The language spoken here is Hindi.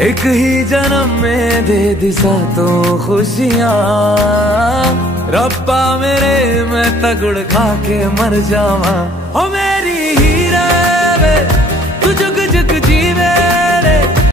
एक ही जन्म में दे दिशा तो खुशियाँ। रब्बा मेरे, मैं तगड़ खा के मर जावा। ओ